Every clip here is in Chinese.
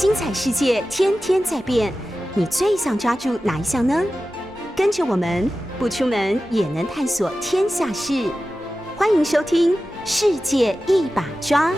精彩世界天天在变，你最想抓住哪一项呢？跟着我们不出门也能探索天下事，欢迎收听《世界一把抓》。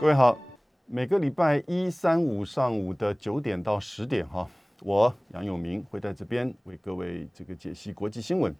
各位好，每个礼拜一、三、五上午的九点到十点哈，我杨永明会在这边为各位这个解析国际新闻。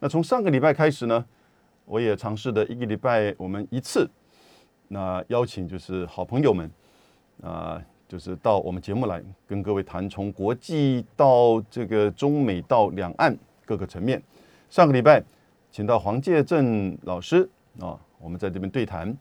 那从上个礼拜开始呢，我也尝试的一个礼拜我们一次，那邀请就是好朋友们啊、就是到我们节目来跟各位谈从国际到这个中美到两岸各个层面。上个礼拜请到黄介正老师啊，我们在这边对谈。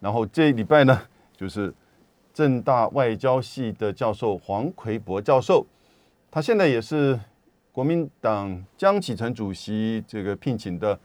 然后这礼拜呢，就是正大外交系的教授黄奎博教授，他现在也是国民党江启臣主席这个聘请的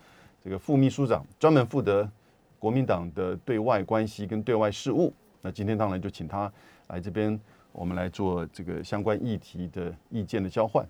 这个副秘书长，专门负责国民党的对外关系跟对外事务。那今天当然就请他来这边，我们来做这个相关议题的意见的交换。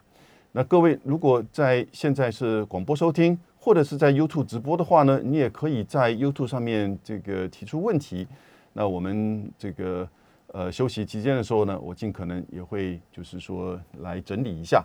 那各位如果在现在是广播收听，或者是在 YouTube 直播的话呢，你也可以在 YouTube 上面这个提出问题。那我们这个呃休息期间的时候呢，我尽可能也会就是说来整理一下。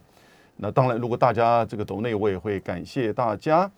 那当然，如果大家这个抖内，我也会感谢大家。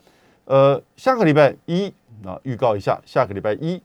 呃，下个礼拜一啊，预告一下，下个礼拜一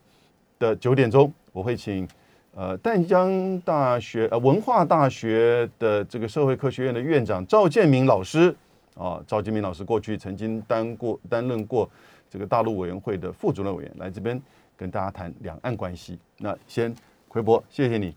的九点钟，我会请呃淡江大学呃文化大学的这个社会科学院的院长赵建明老师啊，赵建明老师过去曾经担过担任过这个大陆委员会的副主任委员，来这边跟大家谈两岸关系。那先奎博，谢谢你。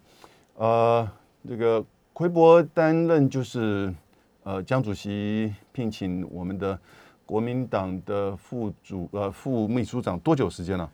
呃，这个奎博担任就是呃江主席聘请我们的国民党的副主呃副秘书长多久时间了、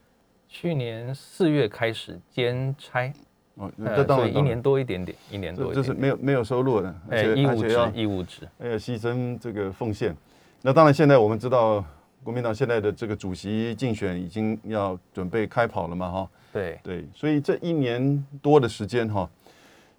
去年四月开始兼差，哦，呃这当然所以一年多一点点，一年多这这是一点点。没有没有收入的，而哎，义务制且而且要，义务职，哎呀牺牲这个奉献。那当然，现在我们知道国民党现在的这个主席竞选已经要准备开跑了嘛，哈，对，对，所以这一年多的时间哈，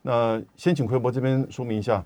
那先请奎博这边说明一下，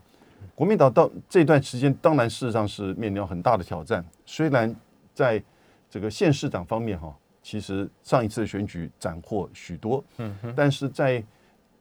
国民党到这段时间，当然事实上是面临很大的挑战。虽然在这个县市长方面哈，其实上一次的选举斩获许多，嗯哼，但是在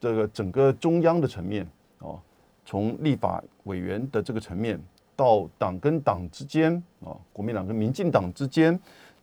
这个整个中央的层面哦，从立法委员的这个层面到党跟党之间啊，国民党跟民进党之间，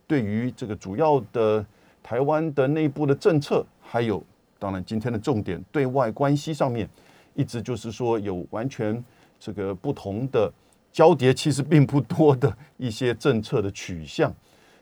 对于这个主要的台湾的内部的政策，还有当然今天的重点对外关系上面，一直就是说有完全这个不同的交叠，其实并不多的一些政策的取向。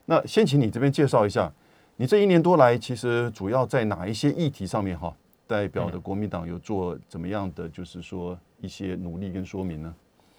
那先请你这边介绍一下，你这一年多来，其实主要在哪一些议题上面哈，代表的国民党有做怎么样的，就是说一些努力跟说明呢？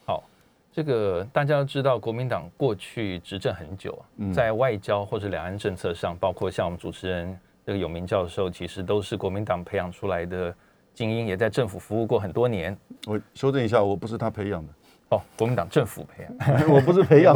好，这个大家都知道，国民党过去执政很久，在外交或者两岸政策上，包括像我们主持人这个有名教授，其实都是国民党培养出来的精英，也在政府服务过很多年。我修正一下，我不是他培养的，哦，国民党政府培养。我不是培养。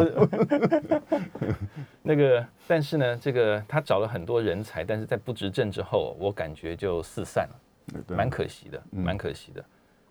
那个，但是呢，这个他找了很多人才，但是在不执政之后，我感觉就四散了，蛮可惜的，嗯蛮可惜的。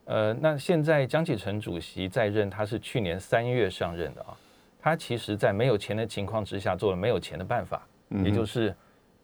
呃，那现在江启臣主席在任，他是去年三月上任的啊。他其实，在没有钱的情况之下，做了没有钱的办法，嗯也就是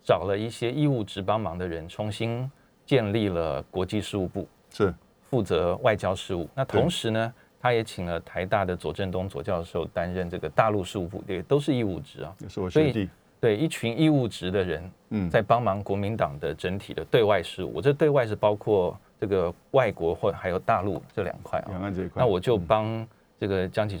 找了一些义务职帮忙的人，重新建立了国际事务部，是负责外交事务。那同时呢，他也请了台大的左正东左教授担任这个大陆事务部，也都是义务职啊。也是我所以学弟，对，一群义务职的人嗯，在帮忙国民党的整体的对外事务。这对外是包括这个外国或还有大陆这两块啊两。岸这一块，那我就帮这个江启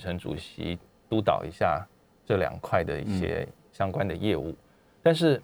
臣主席督导一下这两块的一些相关的业务。但是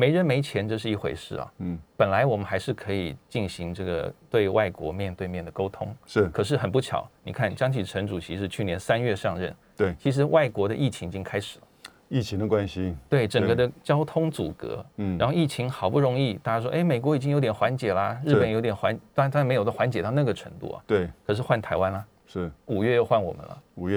没人没钱这是一回事啊。嗯。本来我们还是可以进行这个对外国面对面的沟通，是。可是很不巧，你看江启臣主席是去年三月上任，对。其实外国的疫情已经开始了。疫情的关系，对整个的交通阻隔，嗯，然后疫情好不容易，大家说，哎，美国已经有点缓解啦，日本有点缓，当然当然没有的缓解到那个程度啊，对。可是换台湾啦，是。五月又换我们了，五月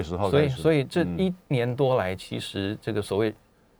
十号所以所以这嗯。一年多来，其实这个所谓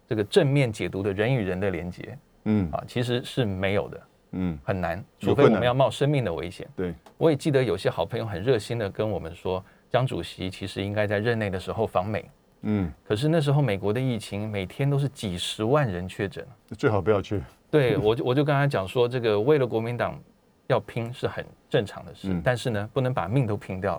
这个正面解读的人与人的连接嗯啊，其实是没有的，嗯很难，除非我们要冒生命的危险。对我也记得有些好朋友很热心的跟我们说，江主席其实应该在任内的时候访美，嗯，可是那时候美国的疫情每天都是几十万人确诊。最好不要去。对我就我就跟他讲说，这个为了国民党要拼是很正常的事，嗯但是呢，不能把命都拼掉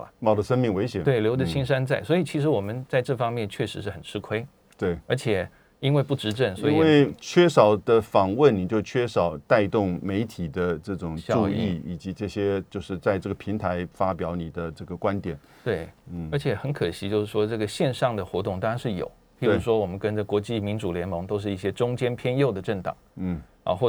了。冒着生命危险。对，留着嗯青山在。所以其实我们在这方面确实是很吃亏，对，而且因为不执政，所以因为缺少的访问，你就缺少带动媒体的这种注意，以及这些就是在这个平台发表你的这个观点。对，嗯。而且很可惜，就是说这个线上的活动当然是有，譬如说我们跟着国际民主联盟都是一些中间偏右的政党嗯，啊，或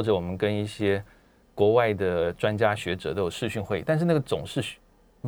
者我们跟一些国外的专家学者都有视讯会议，但是那个总是虚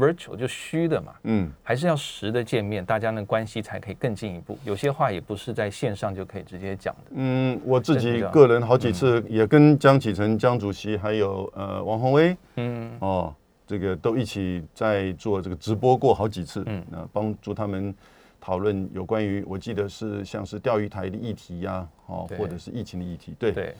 virtual 就虚的嘛，嗯，还是要实的见面，大家那关系才可以更进一步。有些话也不是在线上就可以直接讲的。嗯，我自己个人好几次也跟江启臣江主席还有呃王宏威嗯，哦，这个都一起在做这个直播过好几次，嗯。那帮助他们讨论有关于我记得是像是钓鱼台的议题呀、哦，或者是疫情的议题，对，对。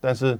但是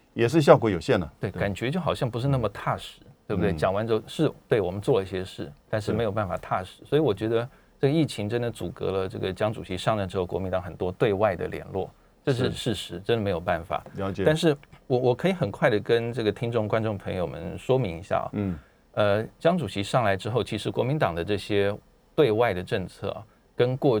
也是效果有限了，对，感觉就好像不是那么踏实，对不对？嗯讲完之后是对我们做了一些事，但是是没有办法踏实，所以我觉得这个疫情真的阻隔了这个江主席上任之后，国民党很多对外的联络，这是是事实，真的没有办法。了解，但是我我可以很快的跟这个听众、观众朋友们说明一下啊，嗯呃，江主席上来之后，其实国民党的这些对外的政策啊，跟过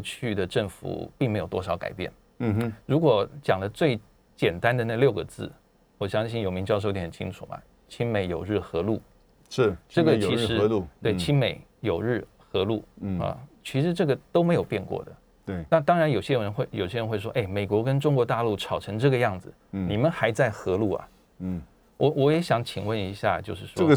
去的政府并没有多少改变。嗯哼，如果讲的最简单的那六个字，我相信有明教授一定很清楚嘛，亲美友日和陆。是这个其实对，嗯。亲美友日和路嗯。啊，其实这个都没有变过的。对，那当然，有些人会有些人会说，哎，美国跟中国大陆吵成这个样子，嗯。你们还在和路啊？嗯，我我也想请问一下，就是说，这个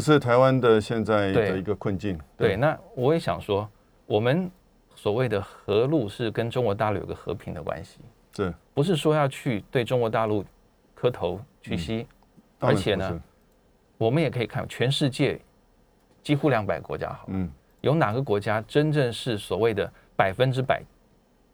是台湾的现在的一个困境，对，那我也想说，我们所谓的和路是跟中国大陆有个和平的关系，是，不是说要去对中国大陆磕头屈膝，而且呢我们也可以看全世界几乎两百国家好，嗯有哪个国家真正是所谓的百分之百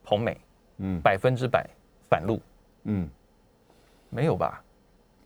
捧美、嗯百分之百反露？嗯，没有吧？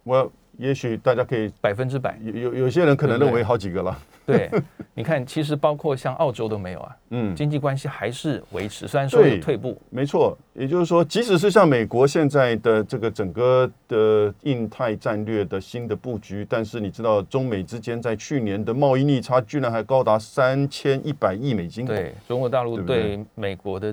我也许大家可以百分之百。有有有些人可能认为好几个了，对，你看，其实包括像澳洲都没有啊，嗯，经济关系还是维持，虽然说有退步，没错，也就是说，即使是像美国现在的这个整个的印太战略的新的布局，但是你知道，中美之间在去年的贸易逆差居然还高达三千一百亿美金，，对中国大陆对美国的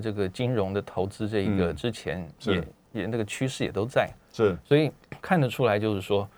这个金融的投资，这一个嗯。之前是。也也那个趋势也都在，是，所以看得出来，就是说，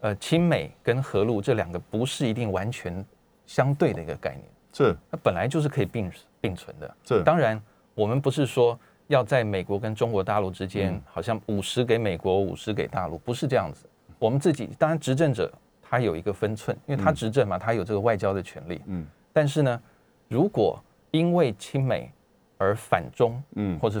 呃，亲美跟和陆这两个不是一定完全相对的一个概念，是它本来就是可以并并存的。是，当然，我们不是说要在美国跟中国大陆之间嗯，好像五十给美国，五十给大陆，不是这样子。我们自己当然执政者他有一个分寸，因为他嗯执政嘛，他有这个外交的权利。嗯但是呢，如果因为亲美而反中嗯或是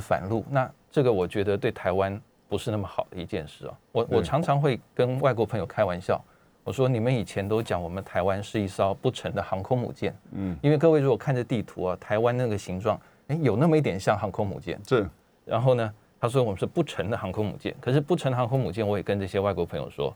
反陆，那这个我觉得对台湾不是那么好的一件事哦。我我常常会跟外国朋友开玩笑，我说你们以前都讲我们台湾是一艘不成的航空母舰，嗯，因为各位如果看着地图啊，台湾那个形状，哎，有那么一点像航空母舰。是，然后呢，他说我们是不成的航空母舰，可是不成的航空母舰，我也跟这些外国朋友说，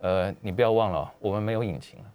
呃，你不要忘了哦，我们没有引擎啊。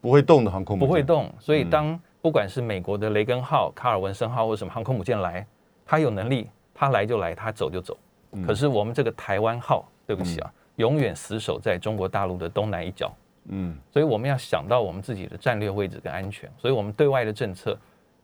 不会动的航空母舰，不会动。所以嗯当不管是美国的雷根号、卡尔文森号或什么航空母舰来，它有能力，它来就来，它走就走。嗯可是我们这个台湾号，对不起啊，永远死守在中国大陆的东南一角。嗯所以我们要想到我们自己的战略位置跟安全，所以我们对外的政策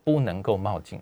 不能够冒进。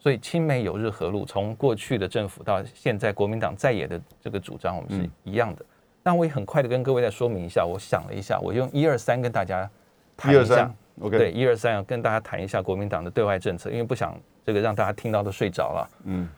所以亲美友日和路，从过去的政府到现在国民党在野的这个主张，我们是嗯一样的。那我也很快的跟各位再说明一下，我想了一下，我用一二三跟大家谈一下。，OK，对，，一二三要跟大家谈一下国民党的对外政策，因为不想这个让大家听到都睡着了。嗯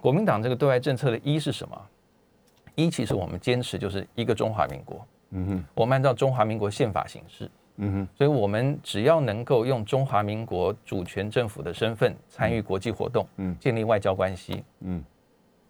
国民党这个对外政策的一是什么？一其实我们坚持就是一个中华民国，嗯哼我们按照中华民国宪法行事，嗯哼所以我们只要能够用中华民国主权政府的身份参与国际活动，嗯。建立外交关系，嗯。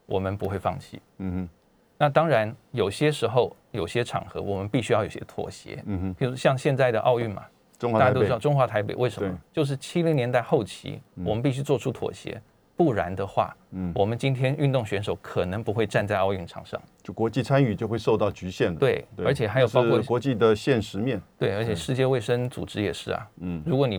我们不会放弃。嗯哼。那当然，有些时候、有些场合，我们必须要有些妥协。嗯哼，比如像现在的奥运嘛，中华台北。大家都知道，中华台北为什么？就是七零年代后期，我们必须做出妥协，不然的话，嗯我们今天运动选手可能不会站在奥运场上。就国际参与就会受到局限了，对，对而且还有包括国际的现实面，对，而且世界卫生组织也是啊。嗯如果你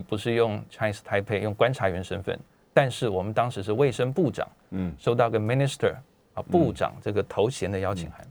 不是用 Chinese Taipei 用观察员身份，但是我们当时是卫生部长，嗯收到个 minister 啊部长这个头衔的邀请函，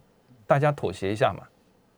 大家妥协一下嘛。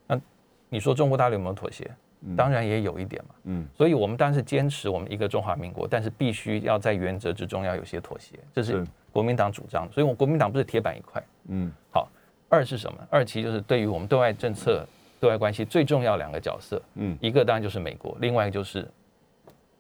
那你说中国大陆有没有妥协？当然也有一点嘛。嗯所以我们当然是坚持我们一个中华民国，但是必须要在原则之中要有些妥协，这是是国民党主张的。所以我国民党不是铁板一块。嗯好，二是什么？二其就是对于我们对外政策、对外关系最重要两个角色，嗯，一个当然就是美国，另外一个就是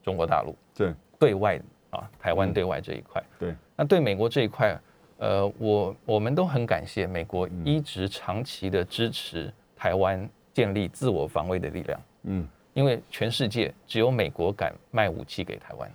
中国大陆对对外啊，台湾对外这一块。对，那对美国这一块，呃，我我们都很感谢美国一直长期的支持台湾建立自我防卫的力量，嗯，因为全世界只有美国敢卖武器给台湾。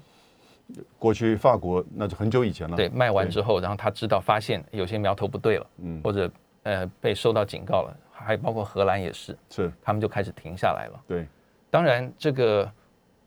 过去法国那就很久以前了，对，卖完之后，然后他知道发现有些苗头不对了，嗯。或者呃被受到警告了，还包括荷兰也是，是，他们就开始停下来了。对，当然，这个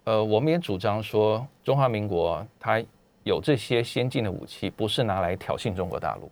呃，我们也主张说，中华民国它有这些先进的武器，不是拿来挑衅中国大陆，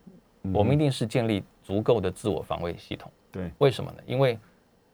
我们一定是建立足够的自我防卫系统。对，为什么呢？因为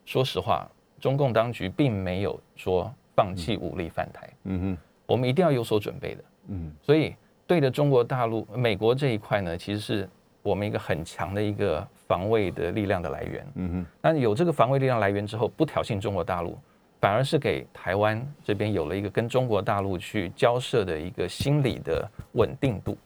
说实话，中共当局并没有说放弃武力犯台，嗯哼，我们一定要有所准备的。嗯所以对着中国大陆、美国这一块呢，其实是我们一个很强的一个防卫的力量的来源。嗯哼，那有这个防卫力量来源之后，不挑衅中国大陆，反而是给台湾这边有了一个跟中国大陆去交涉的一个心理的稳定度。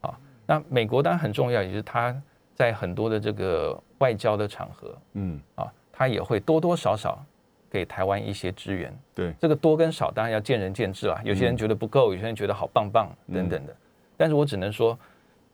啊，那美国当然很重要，也是它在很多的这个外交的场合嗯啊，它也会多多少少给台湾一些支援。对，这个多跟少当然要见仁见智啦，有些人觉得不够，有些人觉得好棒棒等等的。但是我只能说，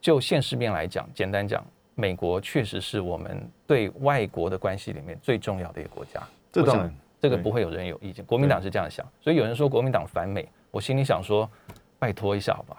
就现实面来讲，简单讲，美国确实是我们对外国的关系里面最重要的一个国家。这当然，对这个不会有人有意见，国民党是这样想。所以有人说国民党反美，我心里想说，拜托一下好吧。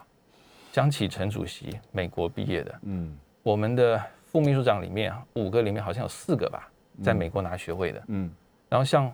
江启臣主席美国毕业的，嗯我们的副秘书长里面啊五个里面好像有四个吧，在美国拿学位的。嗯然后像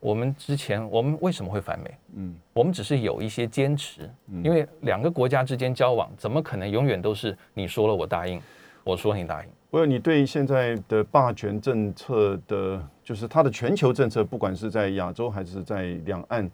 我们之前，我们为什么会反美？嗯我们只是有一些坚持，因为两个国家之间交往，怎么可能永远都是你说了我答应，我说你答应？不过你对现在的霸权政策的，就是它的全球政策，不管是在亚洲还是在两岸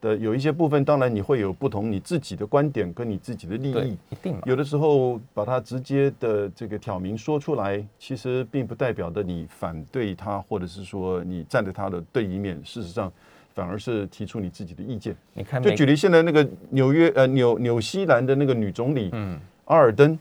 的有一些部分，当然你会有不同你自己的观点跟你自己的利益。，一定。有的时候把它直接的这个挑明说出来，其实并不代表的你反对他，或者是说你站在他的对立面。事实上，反而是提出你自己的意见。你看就举例现在那个纽约呃纽纽西兰的那个女总理嗯，阿尔登，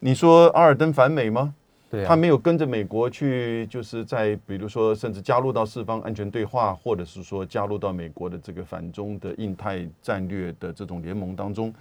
你说阿尔登反美吗？对啊，他没有跟着美国去，就是在比如说甚至加入到四方安全对话，或者是说加入到美国的这个反中的印太战略的这种联盟当中，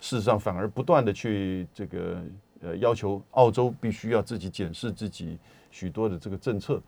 事实上反而不断的去这个呃要求澳洲必须要自己检视自己许多的这个政策。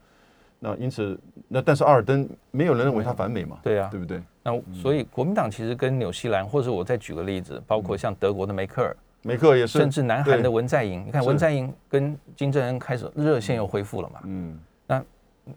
那因此，那但是阿尔登没有人认为他反美嘛，对啊对不对？那所以国民党其实跟纽西兰，或者我再举个例子，包括像德国的梅克尔，梅克也是，甚至南韩的文在寅，你看文在寅跟金正恩开始热线又恢复了嘛？嗯那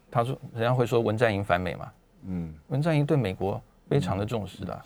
他说人家会说文在寅反美嘛？嗯。文在寅对美国非常的重视的啊，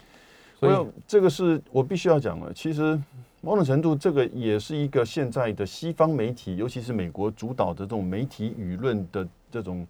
所以所以这个是我必须要讲的。其实某种程度，这个也是一个现在的西方媒体，尤其是美国主导的这种媒体舆论的这种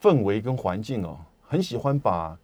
氛围跟环境哦，很喜欢把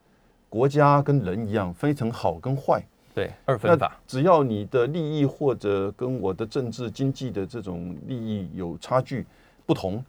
国家跟人一样分成好跟坏。对二分法，只要你的利益或者跟我的政治经济的这种利益有差距不同，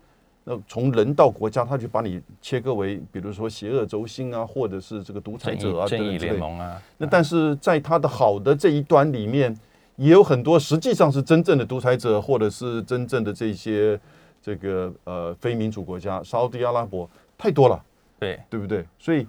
那从人到国家，他就把你切割为，比如说邪恶轴心啊，或者是这个独裁者啊，义正义联盟啊，那但是在他的好的这一端里面，也有很多实际上是真正的独裁者，或者是真正的这些这个呃非民主国家，沙特阿拉伯太多了，对。对不对？所以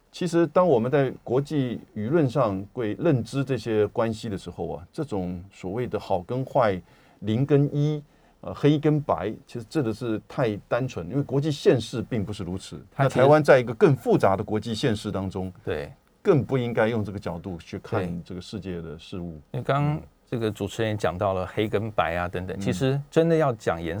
其实当我们在国际舆论上会认知这些关系的时候啊，这种所谓的好跟坏、零跟一。呃，黑跟白，其实真的是太单纯，因为国际现实并不是如此。那台湾在一个更复杂的国际现实当中，对，更不应该用这个角度去看这个世界的事物。因为刚刚这个主持人也讲到了黑跟白啊等等，其实真的要讲颜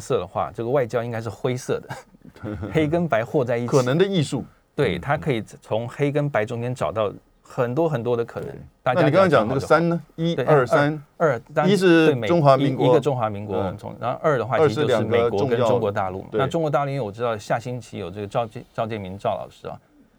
色的话，这个外交应该是灰色的，黑跟白和在一起，可能的艺术。对它可以从黑跟白中间找到很多很多的可能。大家那你刚刚讲那个三呢？一二三，二，一是中华民国一一个中华民国，嗯我们从然后二的话，二其实就是美国跟中国大陆嘛。那中国大陆，因为我知道下星期有这个赵建赵建明赵老师啊，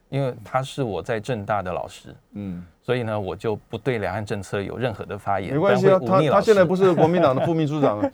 因为他是我在正大的老师，嗯，所以呢，我就不对两岸政策有任何的发言。没关系啊，他他现在不是国民党的副秘书长啊，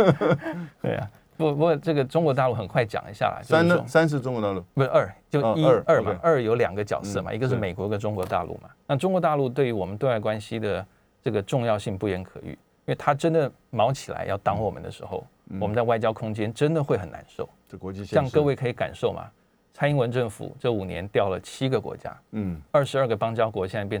对啊，不不过这个中国大陆很快讲一下三呢？三是中国大陆，不是二，就一哦二二嘛二有两个角色嘛，嗯一个是是美国，一个中国大陆嘛。那中国大陆对于我们对外关系的这个重要性不言可喻，因为它真的毛起来要挡我们的时候，嗯我们在外交空间真的会很难受。这国际现像各位可以感受嘛，蔡英文政府这五年掉了七个国家，嗯二十二个邦交国，现在变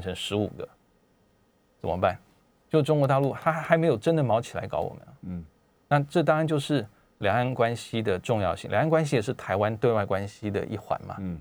成十五个，怎么办？就中国大陆，它还没有真的毛起来搞我们啊。嗯那这当然就是两岸关系的重要性，两岸关系也是台湾对外关系的一环嘛。嗯。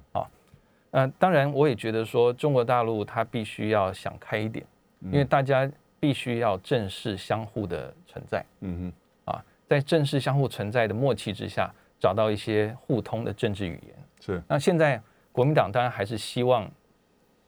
呃，当然我也觉得说，中国大陆它必须要想开一点，嗯。因为大家必须要正视相互的存在。嗯啊，在正视相互存在的默契之下，找到一些互通的政治语言。是。那现在国民党当然还是希望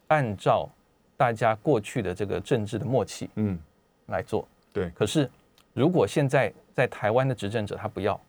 按照大家过去的这个政治的默契嗯。来做。对。可是如果现在在台湾的执政者他不要，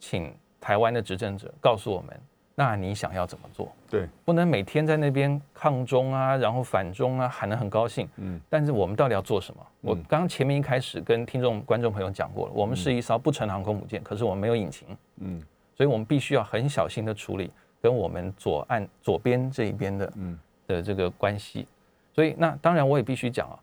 请台湾的执政者告诉我们，那你想要怎么做？对，不能每天在那边抗中啊，然后反中啊，喊得很高兴。嗯但是我们到底要做什么？我刚刚前面一开始跟听众、观众朋友讲过了，我们是一艘不成航空母舰，可是我们没有引擎，嗯所以我们必须要很小心的处理跟我们左岸左边这一边的嗯的这个关系。所以那当然我也必须讲啊，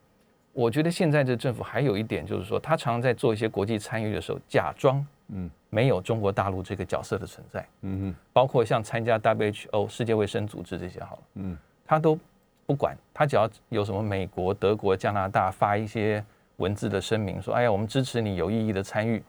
我觉得现在这政府还有一点就是说，他常常在做一些国际参与的时候，假装嗯。没有中国大陆这个角色的存在，嗯哼。包括像参加 WHO 世界卫生组织这些好了，嗯。他都不管，他只要有什么美国、德国、加拿大发一些文字的声明，说哎呀，我们支持你有意义的参与，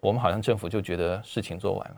我们好像政府就觉得事情做完了。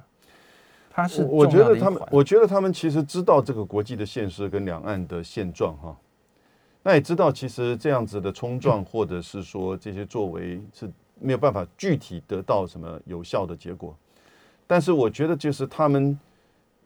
他是我我觉得他们，我觉得他们其实知道这个国际的现实跟两岸的现状哈，那也知道其实这样子的冲撞或者是说这些作为是没有办法具体得到什么有效的结果，但是我觉得就是他们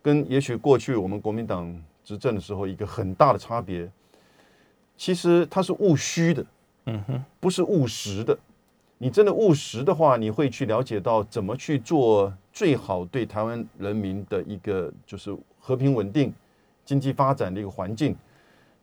跟也许过去我们国民党执政的时候一个很大的差别，其实它是务虚的，嗯哼，不是务实的。你真的务实的话，你会去了解到怎么去做最好对台湾人民的一个就是和平稳定、经济发展的一个环境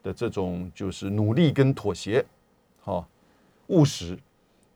的这种就是努力跟妥协，好、务实。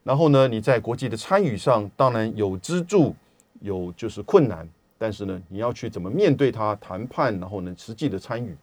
然后呢，你在国际的参与上，当然有资助，有就是困难，但是呢，你要去怎么面对它谈判，然后呢，实际的参与。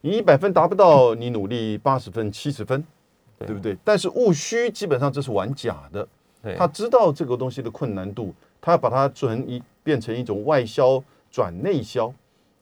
你一百分达不到，你努力八十分、七十分，对对不对？但是务虚基本上这是玩假的，他知道这个东西的困难度，他要把它转一变成一种外销转内销，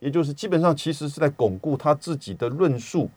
也就是基本上其实是在巩固他自己的论述，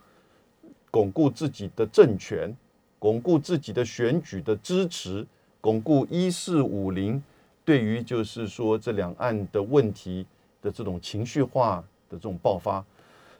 巩固自己的政权，巩固自己的选举的支持，巩固一四五零对于就是说这两岸的问题的这种情绪化的这种爆发。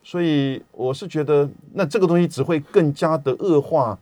所以我是觉得，那这个东西只会更加的恶化，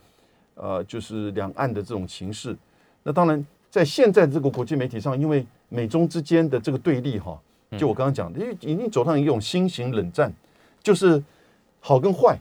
呃，就是两岸的这种情势。那当然，在现在这个国际媒体上，因为美中之间的这个对立哈，就我刚刚讲的，因为已经走上一种新型冷战，就是好跟坏，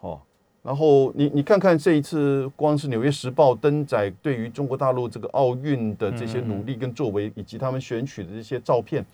哦。然后你你看看这一次，光是《纽约时报》登载对于中国大陆这个奥运的这些努力跟作为，以及他们选取的这些照片，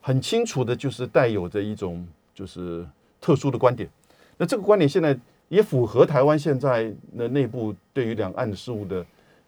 很清楚的就是带有着一种就是特殊的观点。那这个观点现在也符合台湾现在的内部对于两岸事务的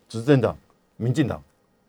执政党民进党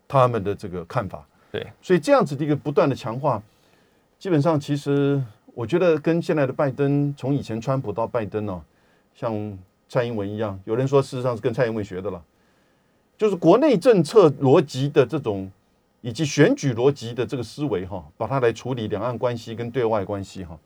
他们的这个看法。对，所以这样子的一个不断的强化，基本上其实我觉得跟现在的拜登，从以前川普到拜登哦，像蔡英文一样，有人说事实上是跟蔡英文学的了，就是国内政策逻辑的这种以及选举逻辑的这个思维哈，把它来处理两岸关系跟对外关系哈，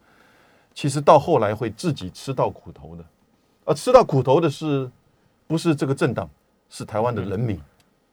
其实到后来会自己吃到苦头的，而吃到苦头的是不是这个政党，是台湾的人民，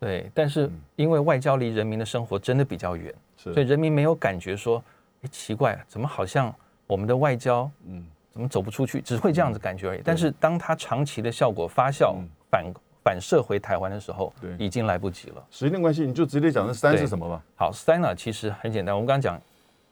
对，但是因为外交离人民的生活真的比较远，是所以人民没有感觉说，哎，奇怪，怎么好像我们的外交，嗯怎么走不出去，只会这样子感觉而已。但是当它长期的效果发酵嗯反反射回台湾的时候对，已经来不及了。时间关系，你就直接讲这三是什么吧。好，三呢其实很简单，我们刚刚讲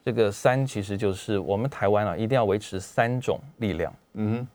这个三其实就是我们台湾啊一定要维持三种力量。嗯，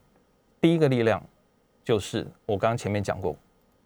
第一个力量就是我刚刚前面讲过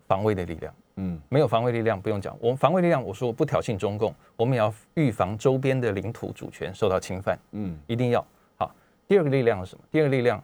防卫的力量。嗯没有防卫力量不用讲，我们防卫力量，我说我不挑衅中共，我们也要预防周边的领土主权受到侵犯，嗯一定要好。第二个力量是什么？第二个力量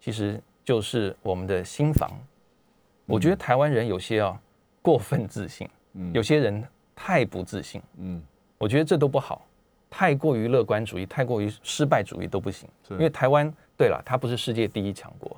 其实就是我们的心防。我觉得台湾人有些啊过分自信，嗯有些人太不自信，嗯我觉得这都不好。太过于乐观主义，太过于失败主义都不行。是因为台湾，对了，它不是世界第一强国，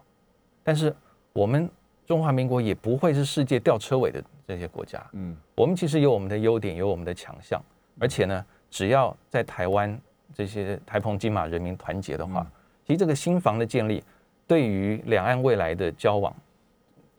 但是我们中华民国也不会是世界吊车尾的这些国家。嗯我们其实有我们的优点，有我们的强项，而且呢，只要在台湾这些台澎金马人民团结的话，其实这个新房的建立，对于两岸未来的交往，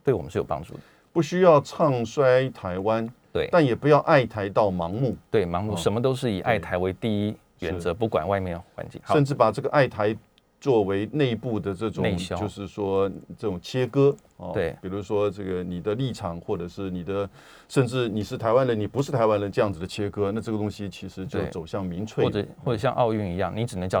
对我们是有帮助的。不需要唱衰台湾，对但也不要爱台到盲目，对，盲目哦什么都是以爱台为第一原则，不管外面环境。甚，至把这个爱台作为内部的这种就是说这种切割哦，对。比如说这个你的立场，或者是你的，甚至你是台湾人，你不是台湾人这样子的切割，那这个东西其实就走向民粹，或者或者像奥运一样，你只能叫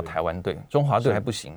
台湾队，中华队还不行，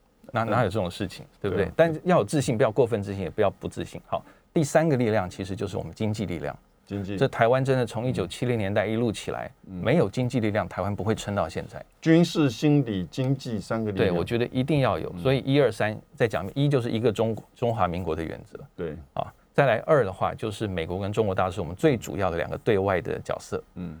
哪哪有这种事情，对。不？对？但要有自信，不要过分自信，也不要不自信。好，第三个力量其实就是我们经济力量。经济这台湾真的从一九七零年代一路起来，没有经济力量，台湾不会撑到现在。军事、心理、经济三个力对，量，我觉得一定要有。所以一二三再讲，一就是一个中中华民国的原则对，啊，再来二的话就是美国跟中国大陆是我们最主要的两个对外的角色。嗯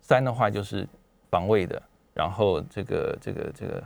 三的话就是防卫的，然后这个这个这个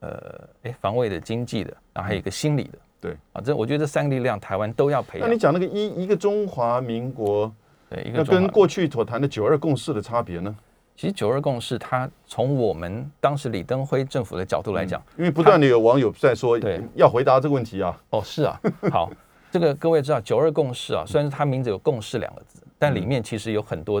呃，哎，防卫的、经济的，然后还有一个心理的。对啊，这我觉得这三个力量台湾都要培养那你。讲那个一一个中华民国，对，一那跟过去所谈的九二共识的差别呢？其实九二共识，它从我们当时李登辉政府的角度来讲，因为不断的有网友在说对要回答这个问题啊，哦，是啊，好，这个各位知道九二共识啊，虽然是它名字有共识两个字，但里面其实有很多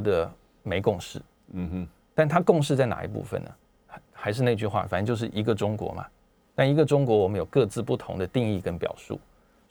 的没共识。嗯哼，但它共识在哪一部分呢？还还是那句话，反正就是一个中国嘛。但一个中国，我们有各自不同的定义跟表述，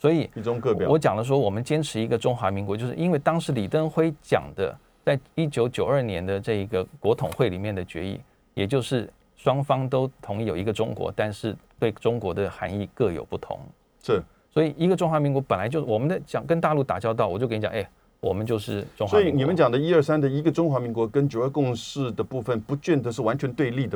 所以一中各表我，讲了说，我们坚持一个中华民国，就是因为当时李登辉讲的，在一九九二年的这一个国统会里面的决议，也就是双方都同意有一个中国，但是对中国的含义各有不同。是，所以一个中华民国本来就我们的讲跟大陆打交道，我就跟你讲，哎，我们就是中华所民国。以你们讲的一二三的一个中华民国跟九二共识的部分，不见得是完全对立的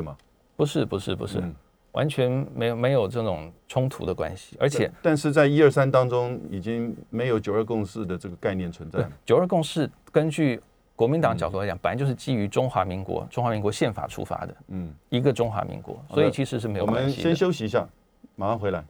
嘛？不是不是不是，嗯完全没有没有这种冲突的关系，而且但是在一二三当中，已经没有九二共识的这个概念存在。九二共识根据国民党角度来嗯讲，本来就是基于中华民国中华民国宪法出发的嗯，一个中华民国，所以其实是没有关系我们先。休息一下，马上回来。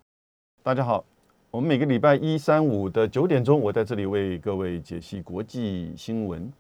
大家好，我们每个礼拜一、三、五的九点钟，我在这里为各位解析国际新闻。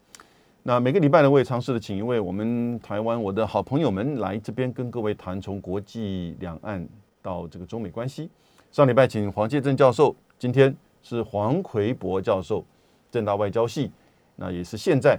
那每个礼拜呢，我也尝试的请一位我们台湾我的好朋友们来这边跟各位谈从国际两岸到这个中美关系。上礼拜请黄介正教授，今天是黄奎博教授，正大外交系，那也是现在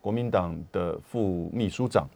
国民党的副秘书长。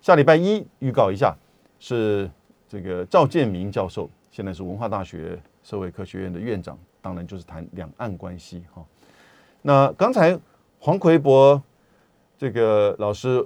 下礼拜一预告一下，是这个赵建明教授，现在是文化大学社会科学院的院长，当然就是谈两岸关系哈。那刚才黄奎博这个老师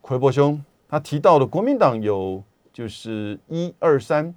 奎博兄他提到的国民党有就是一二三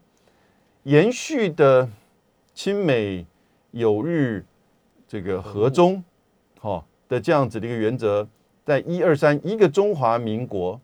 延续的亲美友日这个和中哈的这样子的一个原则，在一二三一个中华民国。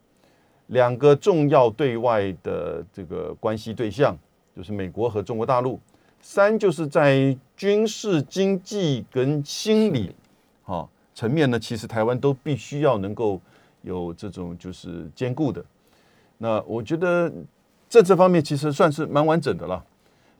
两个重要对外的这个关系对象，就是美国和中国大陆。三就是在军事、经济跟心理，哈、层面呢，其实台湾都必须要能够有这种就是兼顾的。那我觉得政策方面其实算是蛮完整的了。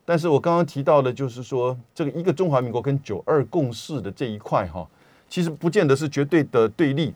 但是我刚刚提到的，就是说这个一个中华民国跟九二共识的这一块哈，其实不见得是绝对的对立，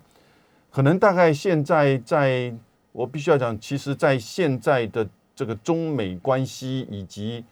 可能大概现在在。我必须要讲，其实，在现在的这个中美关系以及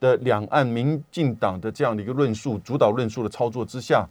的两岸民进党的这样的一个论述、主导论述的操作之下，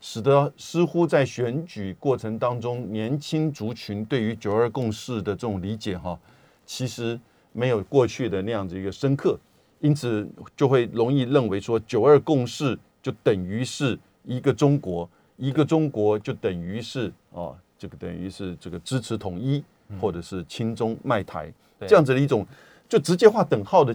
使得似乎在选举过程当中，年轻族群对于九二共识的这种理解，哈，其实没有过去的那样子一个深刻，因此就会容易认为说，九二共识就等于是一个中国，一个中国就等于是哦，这个等于是这个支持统一。或者是亲中卖台对这样子的一种，就直接画等号的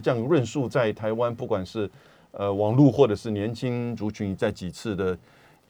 这样论述，在台湾不管是呃网络或者是年轻族群，在几次的，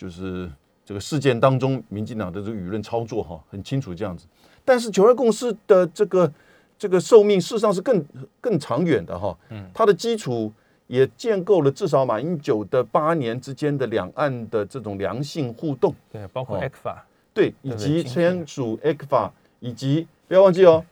就是这个事件当中，民进党的这个舆论操作哈，很清楚这样子。但是九二共识的这个这个寿命事实上是更更长远的哈。嗯，它的基础也建构了至少马英九的八年之间的两岸的这种良性互动。对，包括 ECFA，对，以及签署 ECFA，以及不要忘记哦。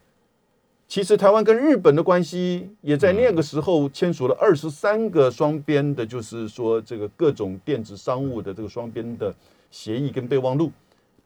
其实台湾跟日本的关系也在那个时候签署了二十三个双边的，就是说这个各种电子商务的这个双边的协议跟备忘录，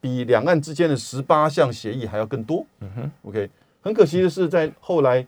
比两岸之间的十八项协议还要更多。嗯哼，OK，很可惜的是，在后来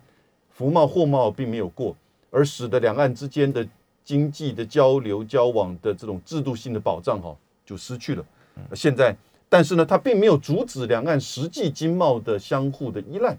服贸货贸并没有过，而使得两岸之间的经济的交流交往的这种制度性的保障哈就失去了。现在，但是呢，它并没有阻止两岸实际经贸的相互的依赖。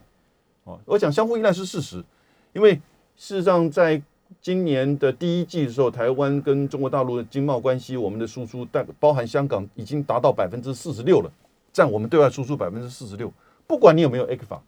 哦，我讲相互依赖是事实，因为事实上在今年的第一季的时候，台湾跟中国大陆的经贸关系，我们的输出但包含香港已经达到百分之四十六了，占我们对外输出百分之四十六。不管你有没有 A 克法，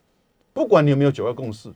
不管你有没有九二共识，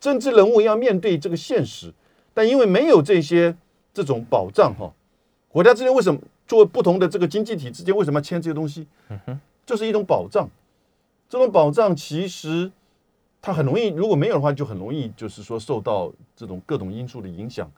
政治人物要面对这个现实，但因为没有这些这种保障，哈，国家之间为什么做不同的这个经济体之间为什么要签这些东西？嗯哼，就是一种保障。这种保障其实。它很容易，如果没有的话，就很容易，就是说受到这种各种因素的影响，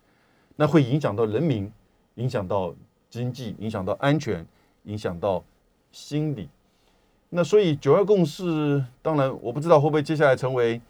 那会影响到人民，影响到经济，影响到安全，影响到心理。那所以九二共识，当然我不知道会不会接下来成为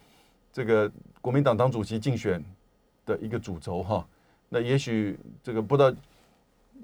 这个国民党党主席竞选的一个主轴哈。那也许这个不知道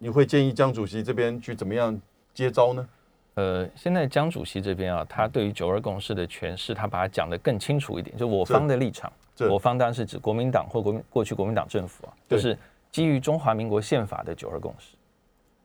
你会建议江主席这边去怎么样接招呢？呃，现在江主席这边啊，他对于九二共识的诠释，他把它讲得更清楚一点。就我方的立场，我方当然是指国民党或国民过去国民党政府啊，就是基于中华民国宪法的九二共识。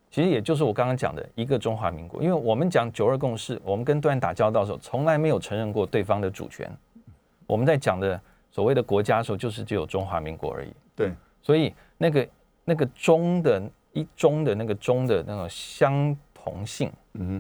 其实也就是我刚刚讲的一个中华民国，因为我们讲九二共识，我们跟对岸打交道的时候，从来没有承认过对方的主权。我们在讲的所谓的国家的时候，就是只有中华民国而已。对，所以那个那个中的一中的那个中的那种相同性，嗯。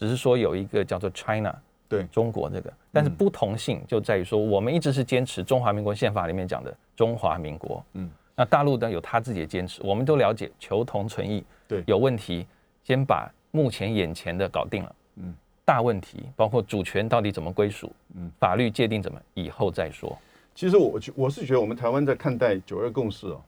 只是说有一个叫做 China，对。中国这个，但是不同性就在于说，我们一直是坚持中华民国宪法里面讲的中华民国，嗯，那大陆呢有他自己的坚持，我们都了解，求同存异，对，有问题先把目前眼前的搞定了，嗯，大问题包括主权到底怎么归属，嗯，法律界定怎么以后再说。其实我我是觉得我们台湾在看待九二共识哦，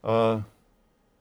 呃，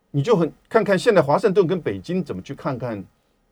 你就很看看现在华盛顿跟北京怎么去看看。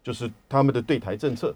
就是他们的对台政策，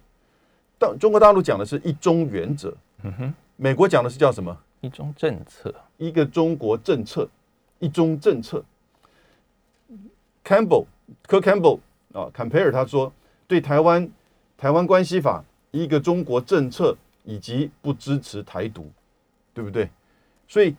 大中国大陆讲的是一中原则，嗯哼，美国讲的是叫什么？一中政策，一个中国政策，一中政策。Campbell，柯 Campbell 啊，Compare 他说对台湾台湾关系法一个中国政策以及不支持台独，对不对？所以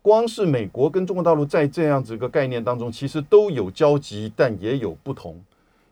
光是美国跟中国大陆在这样子一个概念当中，其实都有交集，但也有不同。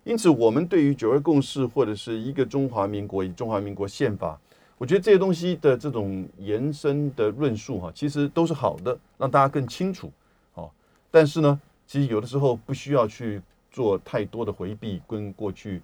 因此，我们对于九二共识或者是一个中华民国以中华民国宪法，我觉得这些东西的这种延伸的论述哈，其实都是好的，让大家更清楚。哦，但是呢，其实有的时候不需要去做太多的回避跟过去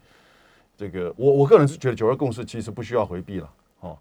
这个。我我个人是觉得九二共识其实不需要回避了。好，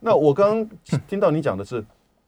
那我刚刚听到你讲的是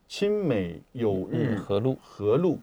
亲美友日和路和路，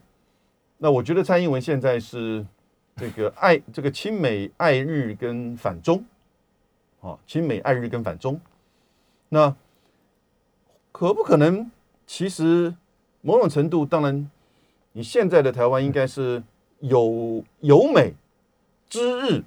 那我觉得蔡英文现在是。这个爱这个亲美爱日跟反中，啊，亲美爱日跟反中，那可不可能？其实某种程度，当然，你现在的台湾应该是有有美知日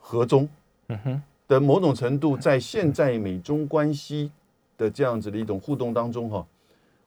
和中，嗯哼的某种程度，在现在美中关系的这样子的一种互动当中，哈，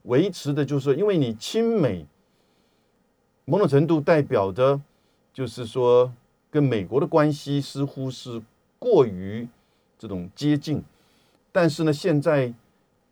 维持的就是因为你亲美，某种程度代表的。就是说，跟美国的关系似乎是过于这种接近，但是呢，现在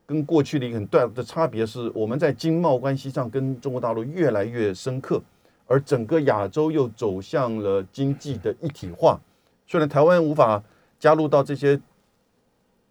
跟过去的一个很大的差别是，我们在经贸关系上跟中国大陆越来越深刻，而整个亚洲又走向了经济的一体化。虽然台湾无法加入到这些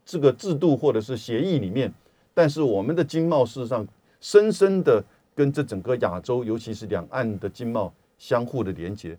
这个制度或者是协议里面，但是我们的经贸事实上深深的跟这整个亚洲，尤其是两岸的经贸。相互的连接，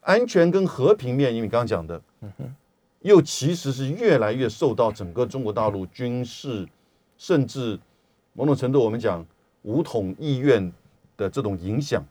安全跟和平面，因为刚刚讲的，又其实是越来越受到整个中国大陆军事，甚至某种程度我们讲武统意愿的这种影响。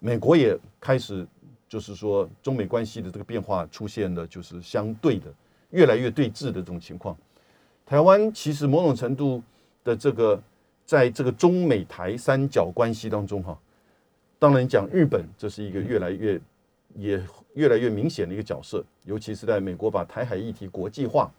美国也开始就是说中美关系的这个变化出现了，就是相对的越来越对峙的这种情况。台湾其实某种程度的这个在这个中美台三角关系当中哈，当然讲日本这是一个越来越也越来越明显的一个角色，尤其是在美国把台海议题国际化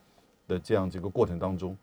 的这样这个过程当中，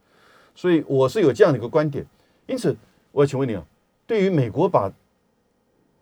所以我是有这样的一个观点。因此，我要请问你啊，对于美国把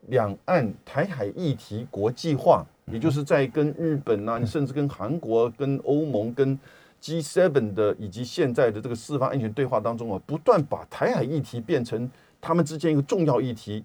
两岸台海议题国际化，也就是在跟日本啊，甚至跟韩国、跟欧盟、跟 G7 的以及现在的这个四方安全对话当中啊，不断把台海议题变成他们之间一个重要议题，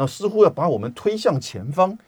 那似乎要把我们推向前方，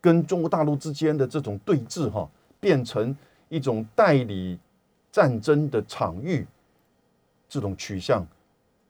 跟中国大陆之间的这种对峙哈，变成一种代理战争的场域，这种取向，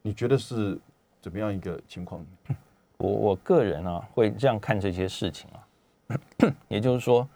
你觉得是怎么样一个情况？我我个人啊，会这样看这些事情啊，也就是说，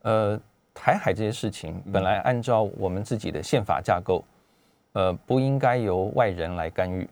呃，台海这些事情本来按照我们自己的宪法架构，呃，不应该由外人来干预，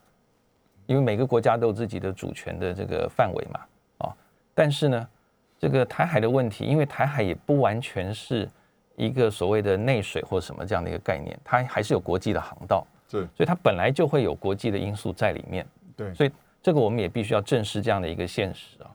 因为每个国家都有自己的主权的这个范围嘛，啊，但是呢，这个台海的问题，因为台海也不完全是一个所谓的内水或什么这样的一个概念，它还是有国际的航道，对，所以它本来就会有国际的因素在里面，对，所以。这个我们也必须要正视这样的一个现实啊，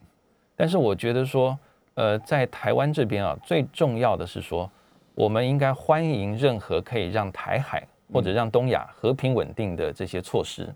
但是我觉得说，呃，在台湾这边啊，最重要的是说，我们应该欢迎任何可以让台海或者让东亚和平稳定的这些措施，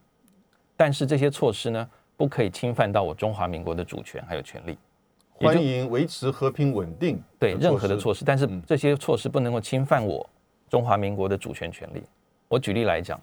但是这些措施呢，不可以侵犯到我中华民国的主权还有权利。欢迎维持和平稳定，对任何的措施，但是这些措施不能够侵犯我中华民国的主权权利。我举例来讲，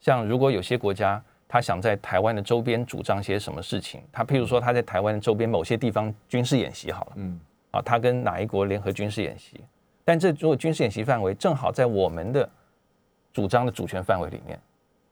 像如果有些国家。他想在台湾的周边主张些什么事情？他譬如说他在台湾周边某些地方军事演习好了，嗯，啊，他跟哪一国联合军事演习？但这如果军事演习范围正好在我们的主张的主权范围里面，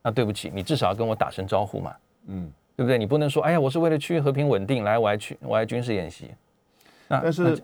那对不起，你至少要跟我打声招呼嘛，嗯，对不对？你不能说，哎呀，我是为了区域和平稳定来，我还去，我还军事演习。那但是，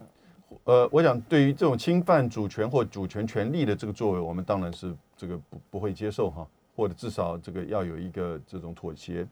呃，我想对于这种侵犯主权或主权权利的这个作为，我们当然是这个不不会接受哈。或者至少这个要有一个这种妥协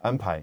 安排，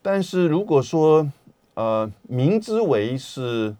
但是如果说呃明知为是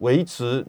维持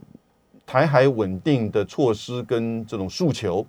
台海稳定的措施跟这种诉求，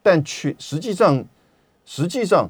但却实际上实际上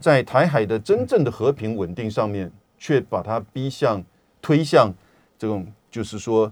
在台海的真正的和平稳定上面，却把它逼向推向这种就是说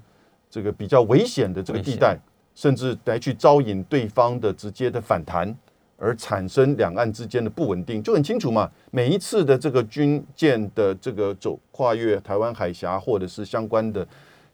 这个比较危险的这个地带，甚至来去招引对方的直接的反弹。而产生两岸之间的不稳定，就很清楚嘛。每一次的这个军舰的这个走跨越台湾海峡，或者是相关的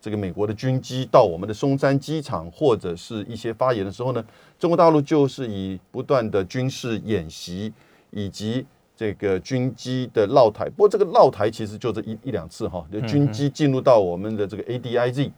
这个美国的军机到我们的松山机场，或者是一些发言的时候呢，中国大陆就是以不断的军事演习以及这个军机的绕台。不过这个绕台其实就这一一两次哈，就军机进入到我们的这个 ADIZ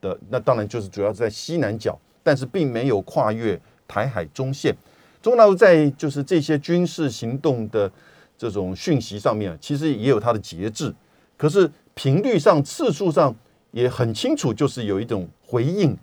的，那当然就是主要是在西南角，但是并没有跨越台海中线。中国大陆在就是这些军事行动的这种讯息上面，其实也有它的节制，可是频率上、次数上也很清楚，就是有一种回应，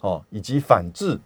哦，以及反制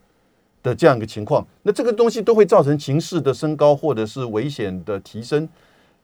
的这样一个情况。那这个东西都会造成情势的升高，或者是危险的提升。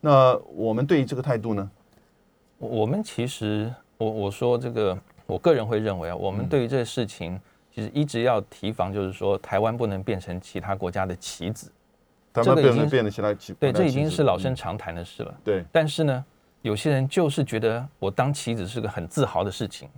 那我们对于这个态度呢？我们其实，我我说这个，我个人会认为啊，我们对于这个事情。其实一直要提防，就是说台湾不能变成其他国家的棋子。台湾不能变成其他棋，对，这已经是老生常谈的事了。对。但是呢，有些人就是觉得我当棋子是个很自豪的事情，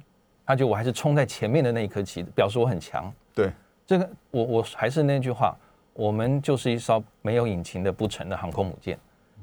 他觉得我还是冲在前面的那一颗棋子，表示我很强。对。这个我我还是那句话，我们就是一艘没有引擎的不成的航空母舰，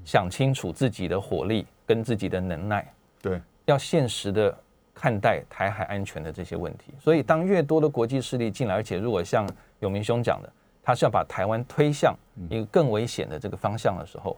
想清楚自己的火力跟自己的能耐。对。要现实的。看待台海安全的这些问题，所以当越多的国际势力进来，而且如果像永明兄讲的，他是要把台湾推向一个更危险的这个方向的时候，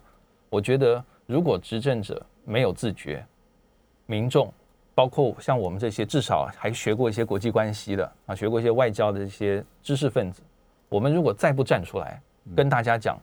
我觉得如果执政者没有自觉，民众包括像我们这些至少还学过一些国际关系的啊，学过一些外交的一些知识分子，我们如果再不站出来跟大家讲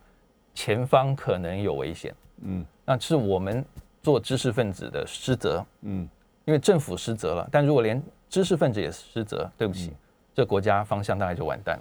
前方可能有危险，嗯，那是我们做知识分子的失责，嗯。因为政府失责了，但如果连知识分子也失责，对不起，这国家方向大概就完蛋。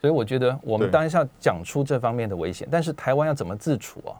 所以我觉得我们当然是要讲出这方面的危险，但是台湾要怎么自处啊？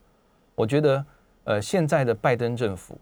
我觉得，呃，现在的拜登政府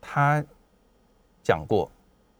他讲过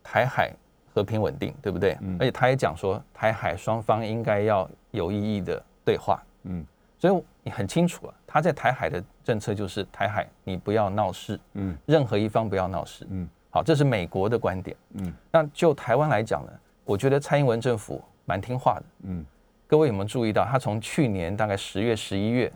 台海和平稳定，对不对？而且他也讲说台海双方应该要有意义的对话。嗯，所以你很清楚啊，他在台海的政策就是台海你不要闹事，嗯，任何一方不要闹事，嗯，好，这是美国的观点，嗯，那就台湾来讲呢，我觉得蔡英文政府蛮听话的，嗯，各位有没有注意到，他从去年大概十月、十一月，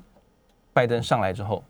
拜登上来之后，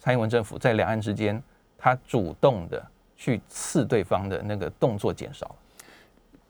蔡英文政府在两岸之间，他主动的去刺对方的那个动作减少。了。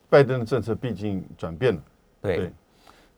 拜登的政策毕竟转变了，对，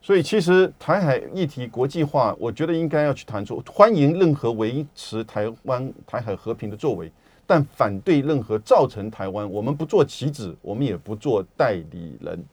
所以其实台海议题国际化，我觉得应该要去谈出欢迎任何维持台湾台海和平的作为，但反对任何造成台湾，我们不做棋子，我们也不做代理人，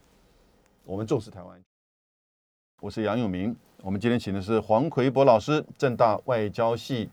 我们重视台湾。我是杨永明，我们今天请的是黄奎博老师，正大外交系，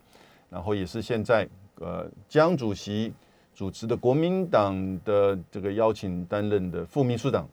然后也是现在呃江主席。主持的国民党的这个邀请担任的副秘书长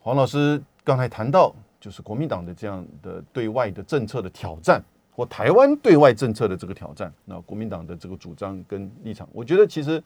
黄老师刚才谈到，就是国民党的这样的对外的政策的挑战，或台湾对外政策的这个挑战。那国民党的这个主张跟立场，我觉得其实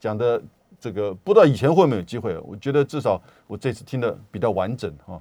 讲的这个不知道以前会没有机会，我觉得至少我这次听的比较完整哈。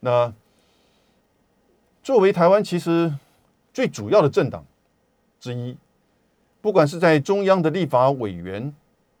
那作为台湾其实最主要的政党之一。不管是在中央的立法委员，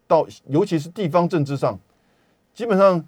到尤其是地方政治上，基本上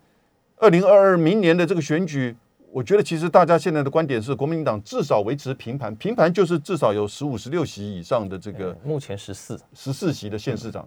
二零二二明年的这个选举，我觉得其实大家现在的观点是，国民党至少维持平盘，平盘就是至少有十五、十六席以上的这个，目前十四十四席的县市长，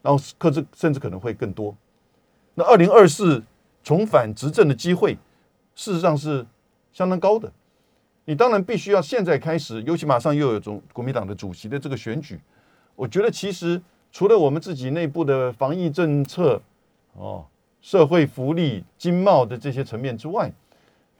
然后可是甚至可能会更多。那二零二四重返执政的机会，事实上是相当高的。你当然必须要现在开始，尤其马上又有种国民党的主席的这个选举。我觉得其实除了我们自己内部的防疫政策、哦社会福利、经贸的这些层面之外，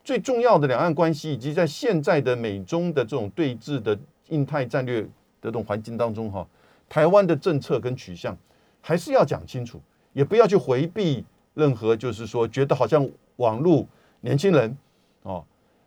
最重要的两岸关系以及在现在的美中的这种对峙的印太战略的这种环境当中，哈，台湾的政策跟取向还是要讲清楚，也不要去回避任何，就是说觉得好像网络年轻人哦，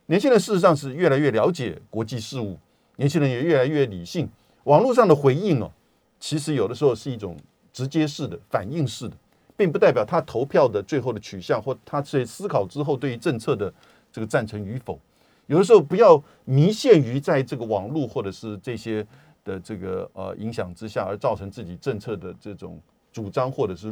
年轻人事实上是越来越了解国际事务，年轻人也越来越理性，网络上的回应哦。其实有的时候是一种直接式的反应式的，并不代表他投票的最后的取向或他在思考之后对于政策的这个赞成与否。有的时候不要迷陷于在这个网络或者是这些的这个呃影响之下，而造成自己政策的这种主张或者是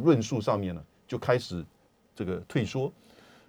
论述上面呢，就开始这个退缩。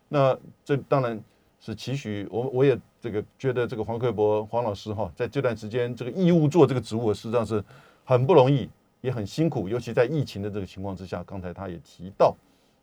那这当然是期许我，我也这个觉得这个黄克博黄老师哈，在这段时间这个义务做这个职务，实际上是。很不容易，也很辛苦，尤其在疫情的这个情况之下。刚才他也提到，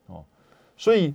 哦，所以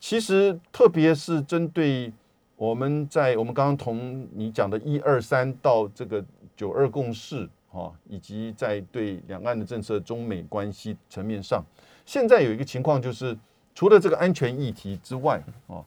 其实特别是针对我们在我们刚刚同你讲的一二三到这个九二共识，哈，以及在对两岸的政策、中美关系层面上，现在有一个情况就是，除了这个安全议题之外，哦，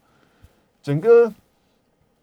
整个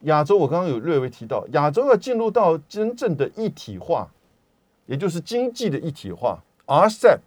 亚洲我刚刚有略微提到，亚洲要进入到真正的一体化。也就是经济的一体化，RCEP，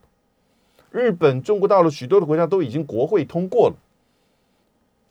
日本、中国大陆许多的国家都已经国会通过了，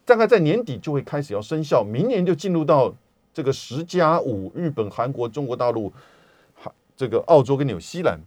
大概在年底就会开始要生效，明年就进入到这个十加五，日本、韩国、中国大陆、这个澳洲跟纽西兰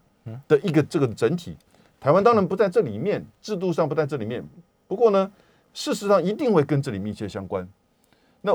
的一个这个整体。台湾当然不在这里面，制度上不在这里面，不过呢，事实上一定会跟这里密切相关。那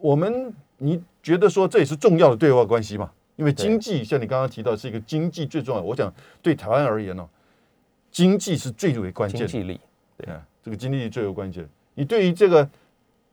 我们你觉得说这也是重要的对外关系吗？因为经济像你刚刚提到是一个经济最重要，我想对台湾而言呢，经济是最为关键。经济力，对啊，这个经济力最为关键。你对于这个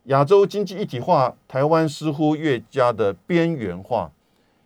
亚洲经济一体化，台湾似乎越加的边缘化，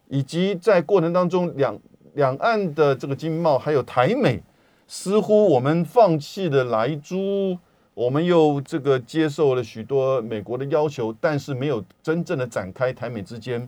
以及在过程当中两两岸的这个经贸，还有台美，似乎我们放弃了来租，我们又这个接受了许多美国的要求，但是没有真正的展开台美之间。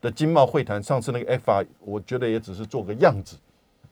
的经贸会谈，上次那个 F 法，我觉得也只是做个样子。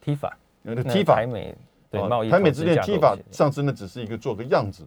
T 法，那个 T 法，台美对贸易，台美之间 T 法，上次那只是一个做个样子。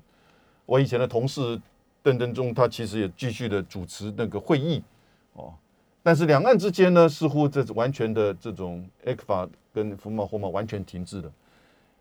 我以前的同事邓登中，他其实也继续的主持那个会议哦。但是两岸之间呢，似乎这完全的这种 F 法跟服贸货贸完全停滞了。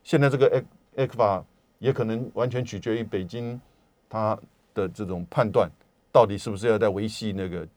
现在这个 F F 法也可能完全取决于北京他的这种判断，到底是不是要在维系那个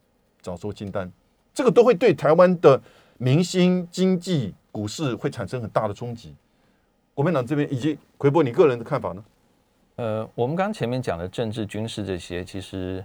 早收清单。这个都会对台湾的民心、经济、股市会产生很大的冲击。国民党这边以及奎波，你个人的看法呢？呃，我们刚刚前面讲的政治、军事这些，其实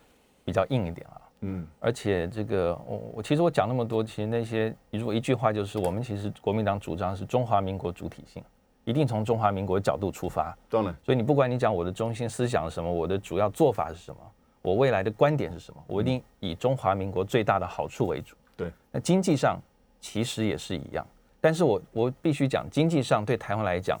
比较硬一点啊。嗯而且这个我我其实我讲那么多，其实那些如果一句话就是我们其实国民党主张是中华民国主体性，一定从中华民国角度出发。当然，所以你不管你讲我的中心思想是什么，我的主要做法是什么，我未来的观点是什么，我一定以中华民国最大的好处为主。对，那经济上其实也是一样，但是我我必须讲，经济上对台湾来讲，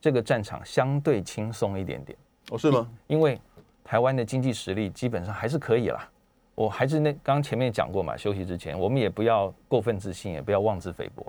这个战场相对轻松一点点，哦，是吗？因为台湾的经济实力基本上还是可以啦。我还是那刚刚前面讲过嘛，休息之前我们也不要过分自信，也不要妄自菲薄。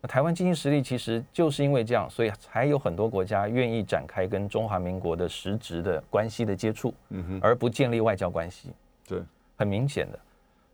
那台湾经济实力其实就是因为这样，所以才有很多国家愿意展开跟中华民国的实质的关系的接触，嗯哼，而不建立外交关系。对，很明显的，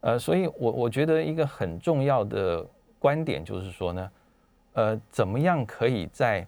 呃，所以我我觉得一个很重要的观点就是说呢，呃，怎么样可以在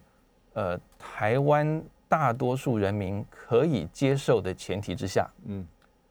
呃台湾大多数人民可以接受的前提之下，嗯。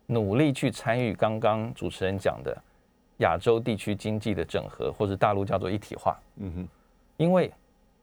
努力去参与刚刚主持人讲的亚洲地区经济的整合，或者大陆叫做一体化，嗯哼，因为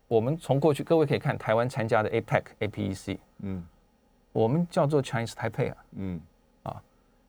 我们从过去各位可以看台湾参加的 APEC、APEC，嗯。我们叫做 Chinese Taipei 啊。嗯。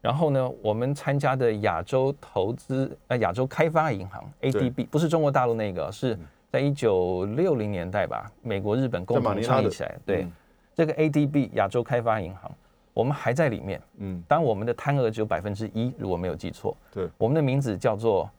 然后呢，我们参加的亚洲投资呃亚洲开发银行 ADB 不是中国大陆那个，是在一九六零年代吧，美国、日本共同在马尼拉的。倡议起来。对，嗯。这个 ADB 亚洲开发银行，我们还在里面。嗯，当我们的摊额只有百分之一，如果没有记错。对我们的名字叫做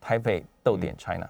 台北豆点 China。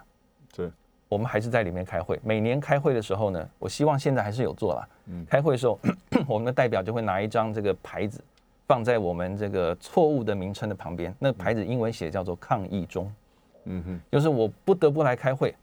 对，我们还是在里面开会。每年开会的时候呢，我希望现在还是有做啦。嗯开会的时候，我们的代表就会拿一张这个牌子，放在我们这个错误的名称的旁边。那牌子英文写叫做抗议中，嗯哼，就是我不得不来开会，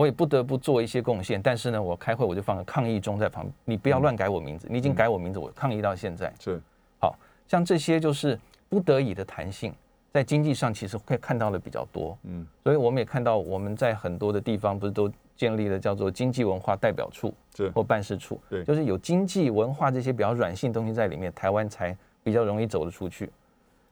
我也不得不做一些贡献。但是呢，我开会我就放个抗议中在旁边，你不要乱改我名字，你已经改我名字，我抗议到现在。是，好像这些就是不得已的弹性，在经济上其实会看到的比较多。嗯所以我们也看到我们在很多的地方不是都建立了叫做经济文化代表处是，或办事处，对就是有经济文化这些比较软性东西在里面，台湾才比较容易走得出去。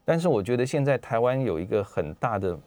但是我觉得现在台湾有一个很大的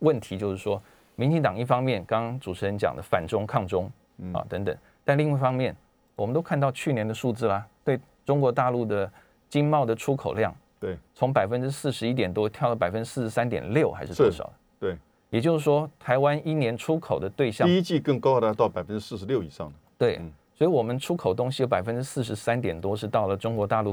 问题，就是说，民进党一方面刚刚主持人讲的反中抗中嗯。啊等等，但另一方面，我们都看到去年的数字啦，对中国大陆的经贸的出口量，对，从百分之四十一点多跳到百分之四十三点六，还是多少？对，也就是说，台湾一年出口的对象第一季更高达到百分之四十六以上的，对嗯，所以我们出口东西有百分之四十三点多是到了中国大陆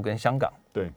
跟香港。对，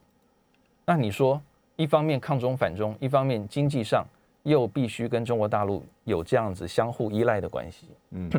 那你说，一方面抗中反中，一方面经济上又必须跟中国大陆有这样子相互依赖的关系，嗯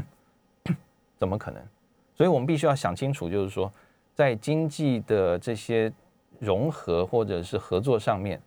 怎么可能？所以我们必须要想清楚，就是说，在经济的这些融合或者是合作上面，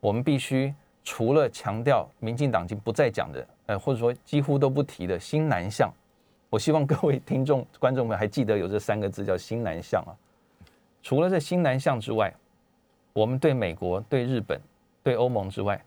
我们必须除了强调民进党已经不再讲的，呃，或者说几乎都不提的新南向。我希望各位听众、观众们还记得有这三个字叫新南向啊。除了这新南向之外，我们对美国、对日本、对欧盟之外，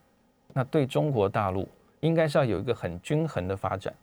那对中国大陆应该是要有一个很均衡的发展。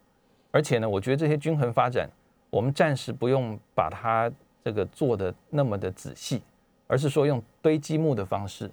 而且呢，我觉得这些均衡发展，我们暂时不用把它这个做的那么的仔细，而是说用堆积木的方式，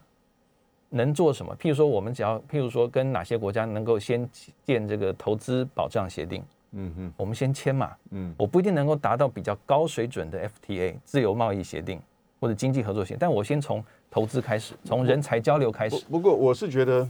能做什么？譬如说，我们只要譬如说跟哪些国家能够先建这个投资保障协定，嗯哼我们先签嘛。嗯我不一定能够达到比较高水准的 FTA 自由贸易协定或者经济合作协定，但我先从投资开始，从人才交流开始。不不过我是觉得，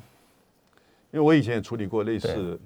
因为我以前也处理过类似的，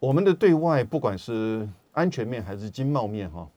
我们的对外不管是安全面还是经贸面哈，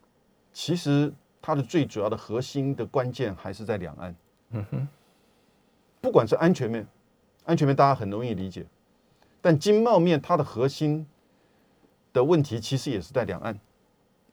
其实它的最主要的核心的关键还是在两岸。嗯哼，不管是安全面，安全面大家很容易理解，但经贸面它的核心的问题其实也是在两岸，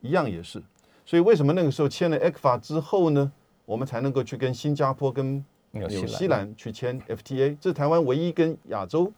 一样也是。所以为什么那个时候签了 ECFA 之后呢，我们才能够去跟新加坡跟纽纽西兰去签 FTA？这是台湾唯一跟亚洲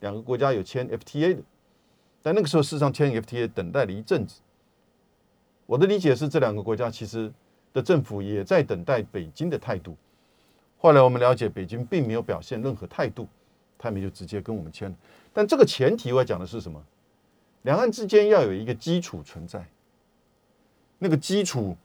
两个国家有签 FTA 的。但那个时候事实上签 FTA 等待了一阵子。我的理解是，这两个国家其实的政府也在等待北京的态度。后来我们了解，北京并没有表现任何态度，他们就直接跟我们签了。但这个前提我要讲的是什么？两岸之间要有一个基础存在。那个基础，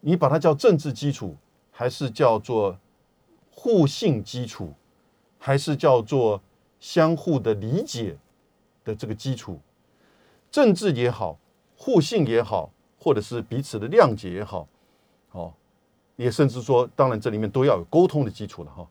你把它叫政治基础，还是叫做互信基础，还是叫做相互的理解的这个基础？政治也好，互信也好，或者是彼此的谅解也好，哦，也甚至说，当然这里面都要有沟通的基础了哈。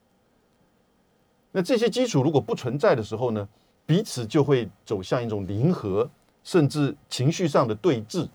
那这些基础如果不存在的时候呢，彼此就会走向一种零和，甚至情绪上的对峙，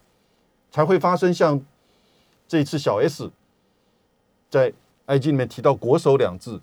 才会发生像这次小 S 在 IG 里面提到“国手”两字，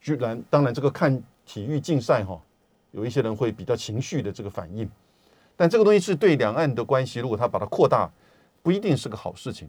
居然当然这个看体育竞赛哈，有一些人会比较情绪的这个反应，但这个东西是对两岸的关系，如果他把它扩大，不一定是个好事情。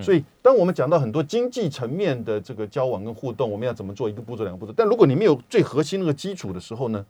所以，当我们讲到很多经济层面的这个交往跟互动，我们要怎么做一个步骤、两个步骤？但如果你没有最核心那个基础的时候呢？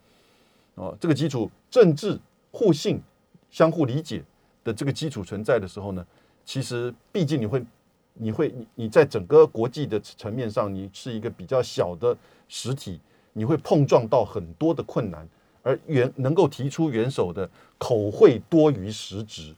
哦，这个基础政治互信、相互理解的这个基础存在的时候呢，其实毕竟你会、你会、你你在整个国际的层面上，你是一个比较小的实体，你会碰撞到很多的困难，而元能够提出元首的口惠多于实质。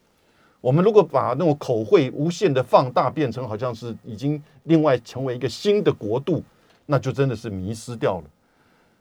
我们如果把那种口惠无限的放大，变成好像是已经另外成为一个新的国度，那就真的是迷失掉了。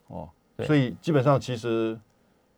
哦，所以基本上其实，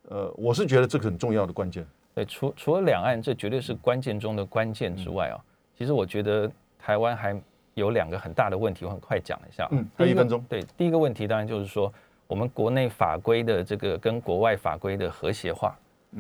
呃，我是觉得这个很重要的关键。对，除除了两岸，这绝对是关键中的关键之外啊，其实我觉得台湾还有两个很大的问题，我很快讲一下。嗯，还有一分钟。对，第一个问题当然就是说，我们国内法规的这个跟国外法规的和谐化，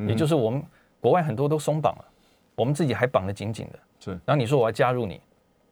也就是我们国外很多都松绑了。我们自己还绑得紧紧的，是。然后你说我要加入你，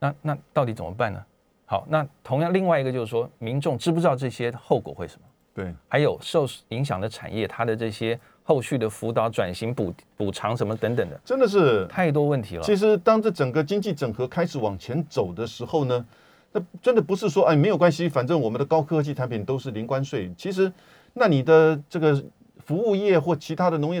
那那到底怎么办呢？好，那同样另外一个就是说，民众知不知道这些后果会什么？对。还有受影响的产业，它的这些后续的辅导、转型、补补偿什么等等的，真的是太多问题了。其实当这整个经济整合开始往前走的时候呢，那真的不是说哎没有关系，反正我们的高科技产品都是零关税。其实，那你的这个。服务业或其他的农业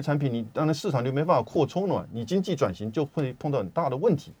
产品，你当然市场就没办法扩充了，你经济转型就会碰到很大的问题。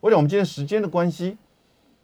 我想我们今天时间的关系，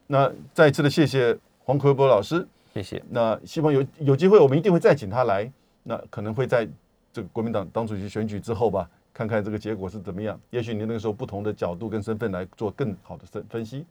那再一次的谢谢黄奎波老师，谢谢。那希望有有机会，我们一定会再请他来，那可能会在这个国民党党主席选举之后吧，看看这个结果是怎么样。也许你那个时候不同的角度跟身份来做更好的分分析。